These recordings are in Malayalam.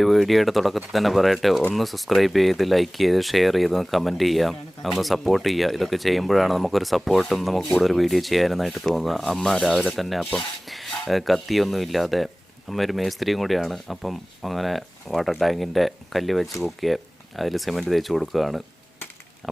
ഈ വീഡിയോയുടെ തുടക്കത്തിൽ തന്നെ പറയട്ടെ ഒന്ന് സബ്സ്ക്രൈബ് ചെയ്ത് ലൈക്ക് ചെയ്ത് ഷെയർ ചെയ്ത് കമന്റ് ചെയ്യാം ഒന്ന് സപ്പോർട്ട് ചെയ്യുക. ഇതൊക്കെ ചെയ്യുമ്പോഴാണ് നമുക്കൊരു സപ്പോർട്ടും നമുക്ക് കൂടുതൽ വീഡിയോ ചെയ്യാനായിട്ട് തോന്നുന്നത് അമ്മ രാവിലെ തന്നെ അപ്പം കത്തിയൊന്നുമില്ലാതെ കത്തിയൊന്നും ഇല്ലാതെ അമ്മ ഒരു മേസ്ത്രിയും കൂടിയാണ്. അപ്പം അങ്ങനെ വാട്ടർ ടാങ്കിന്റെ കല്ല് വെച്ച് പൊക്കിയ അതിൽ സിമെന്റ് തേച്ച് കൊടുക്കുകയാണ്.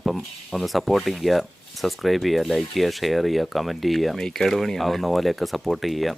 അപ്പം ഒന്ന് സപ്പോർട്ട് ചെയ്യുക സബ്സ്ക്രൈബ് ചെയ്യുക ലൈക്ക് ചെയ്യുക ഷെയർ ചെയ്യുക കമന്റ് ചെയ്യുക മേക്കേട് പണി ആവുന്ന പോലെയൊക്കെ സപ്പോർട്ട് ചെയ്യാം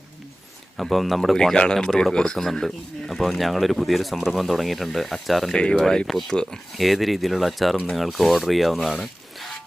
അപ്പം നമ്മുടെ കോൺടാക്ട് നമ്പർ ഇവിടെ കൊടുക്കുന്നുണ്ട്. അപ്പം ഞങ്ങളൊരു പുതിയൊരു സംരംഭം തുടങ്ങിയിട്ടുണ്ട്. അച്ചാറിന്റെ പരിപാടി വാരി പൊത്തുക. ഏത് രീതിയിലുള്ള അച്ചാറും നിങ്ങൾക്ക് ഓർഡർ ചെയ്യാവുന്നതാണ്.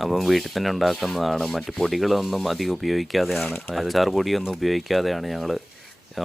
അപ്പം വീട്ടിൽ തന്നെ ഉണ്ടാക്കുന്നതാണ്. മറ്റ് പൊടികളൊന്നും അധികം ഉപയോഗിക്കാതെയാണ്. അതായത് അച്ചാർ പൊടിയൊന്നും ഉപയോഗിക്കാതെയാണ് ഞങ്ങൾ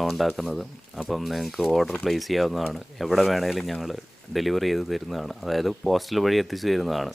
ഉണ്ടാക്കുന്നത്. അപ്പം നിങ്ങൾക്ക് ഓർഡർ പ്ലേസ് ചെയ്യാവുന്നതാണ്. എവിടെ വേണേലും ഞങ്ങൾ ഡെലിവറി ചെയ്ത് തരുന്നതാണ്. അതായത് പോസ്റ്റൽ വഴി എത്തിച്ചു തരുന്നതാണ്.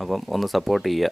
അപ്പം ഒന്ന് സപ്പോർട്ട് ചെയ്യുക.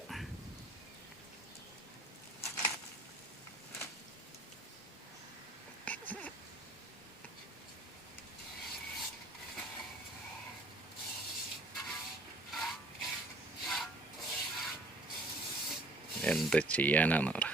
എന്ത് ചെയ്യാനാന്ന് പറ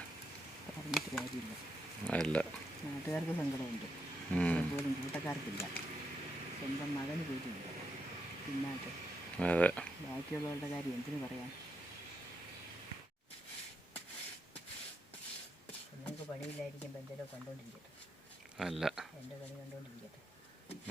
അല്ല. നാട്ടുകാർക്ക് സങ്കടമുണ്ട്. ഉം. പോലും കൂട്ടക്കാർക്കില്ല. സ്വന്തം മകന് പോലുമില്ല പിന്നാട്ട്. അതെ. ബാക്കിയുള്ളവരുടെ കാര്യം എന്തിനു പറയാം? നിങ്ങൾക്ക് പണിയില്ലായിരിക്കുമ്പോൾ എന്തെങ്കിലും കണ്ടോണ്ടിരിക്കട്ടെ. അല്ല. എന്റെ പണി കണ്ടോണ്ടിരിക്കട്ടെ.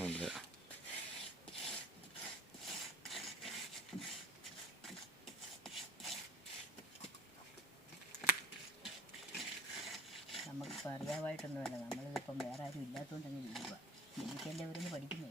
അല്ല നമുക്ക് അറിയാമായിട്ടൊന്നുമല്ല നമ്മളിതിപ്പം വേറെ ആരും ഇല്ലാത്തതുകൊണ്ട് അങ്ങ് ചെയ്യുക എനിക്കെന്റെ ഇവിടുന്ന് പഠിക്കുന്നേ.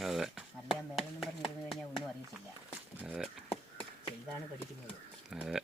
അതെ. അറിയാൻ വേണമെന്നും പറഞ്ഞിരുന്നു കഴിഞ്ഞാൽ ഒന്നും അറിയത്തില്ല. അതെ. ചെയ്താണ് പഠിക്കുന്നത്. അതെ.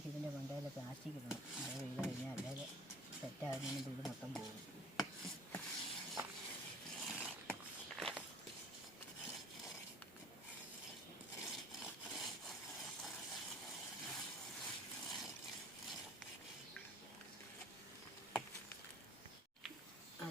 ഇതിന്റെ മണ്ടയിലെ പ്ലാസ്റ്റിക് ഇടണം. മഴ പെയ്ത് കഴിഞ്ഞാൽ അല്ലാതെ സെറ്റാകുന്നതിന് വീട് മൊത്തം പോകും.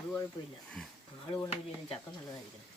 അത് കുഴപ്പമില്ല. ആൾ ചെയ്യുന്ന ചക്ക നല്ലതായിരിക്കണം.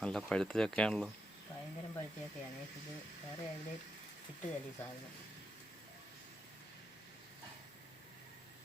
നല്ല പഴുത്ത ചക്കയാണല്ലോ. ഭയങ്കരം ചക്കയാണ്. ഇത് വേറെ അതിൽ കിട്ടുകയല്ല ഈ സാധനം.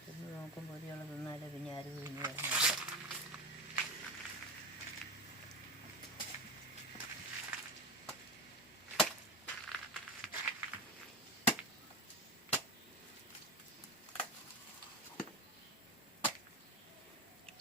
തിന്ന് നോക്കുമ്പോൾ തിന്നാലോ പിന്നെ ആരും തിന്നു വരുന്നില്ല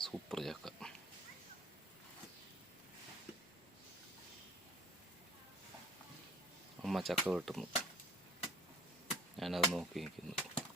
സൂപ്പർ ചക്ക. അമ്മ ചക്ക വെട്ടുന്നു. ഞാനത് നോക്കി നിൽക്കുന്നു.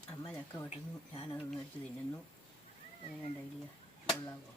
അമ്മ ചക്ക വെട്ടുന്നു. ഞാനത് മേടിച്ച് തിന്നുന്നു. അങ്ങനെ ഉണ്ടെങ്കിൽ കൊള്ളാമോ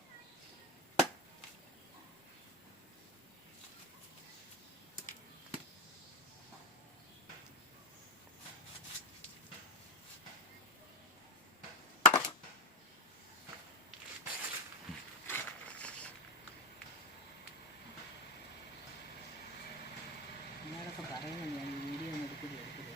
എന്നോടൊക്കെ പറയുന്നു ഞാൻ ഈ വീഡിയോ ഒന്നും എടുക്കില്ല എടുക്കില്ല?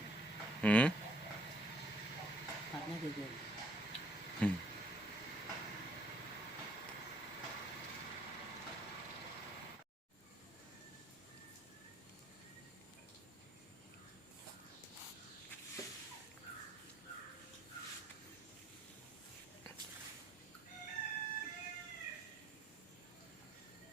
പറഞ്ഞ കേൾക്കുമല്ലോ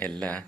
eller